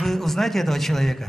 Вы узнаете этого человека?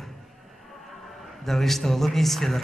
Да вы что, улыбнитесь, Федор.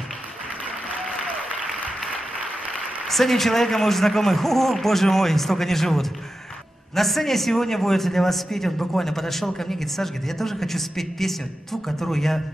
С этим человеком мы уже знакомы. Ху-ху, боже мой, столько не живут. На сцене сегодня будет для вас спеть, он буквально подошел ко мне, говорит, Саша, говорит, я тоже хочу спеть песню, ту, которую я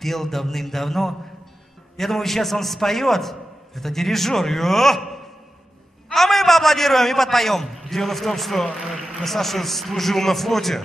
пел давным-давно. Я думаю, сейчас он споет. Это дирижер. А мы поаплодируем и подпоем. Дело в том, что э, Саша служил на флоте,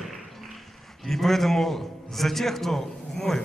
и поэтому за тех, кто в море.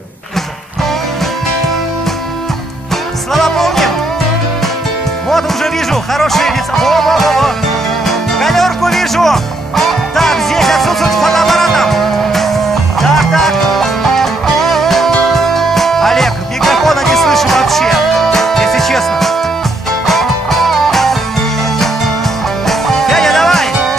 Слова помним? Вот уже вижу, хорошие лица. Во-во-во. Галерку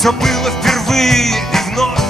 Все было впервые и вновь.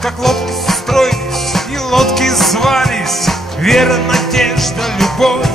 Как лодки строились и лодки звались. Вера, надежда, любовь.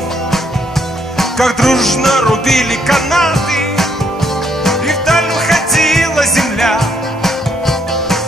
Как дружно рубили канаты. И вдаль уходила земля.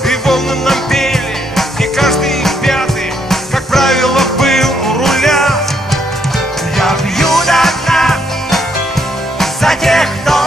И волны нам пели, и каждый пятый, как правило, был у руля. Я бью до дна за тех, кто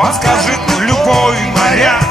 Вам скажет любой моряк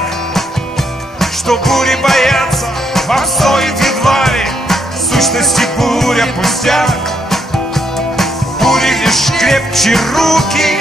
Что бури боятся Вам стоит едва ли сущности буря пустяк. Бури лишь крепче руки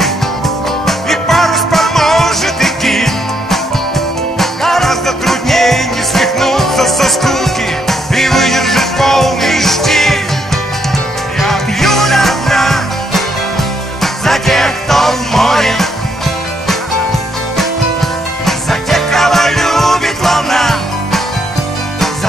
И парус поможет и Гораздо труднее не свихнуться со скуки И выдержать полный штиль. Я пью до дна за тех, кто в море,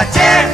за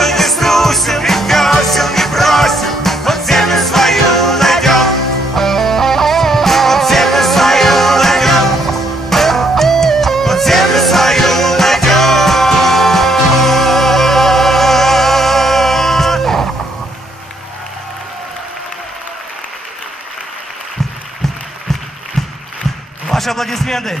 Ваши аплодисменты.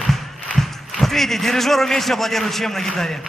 Вот видите, дирижеру меньше аплодируют, чем на гитаре.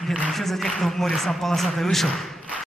Блин, ну что за тех, кто в море сам полосатый вышел?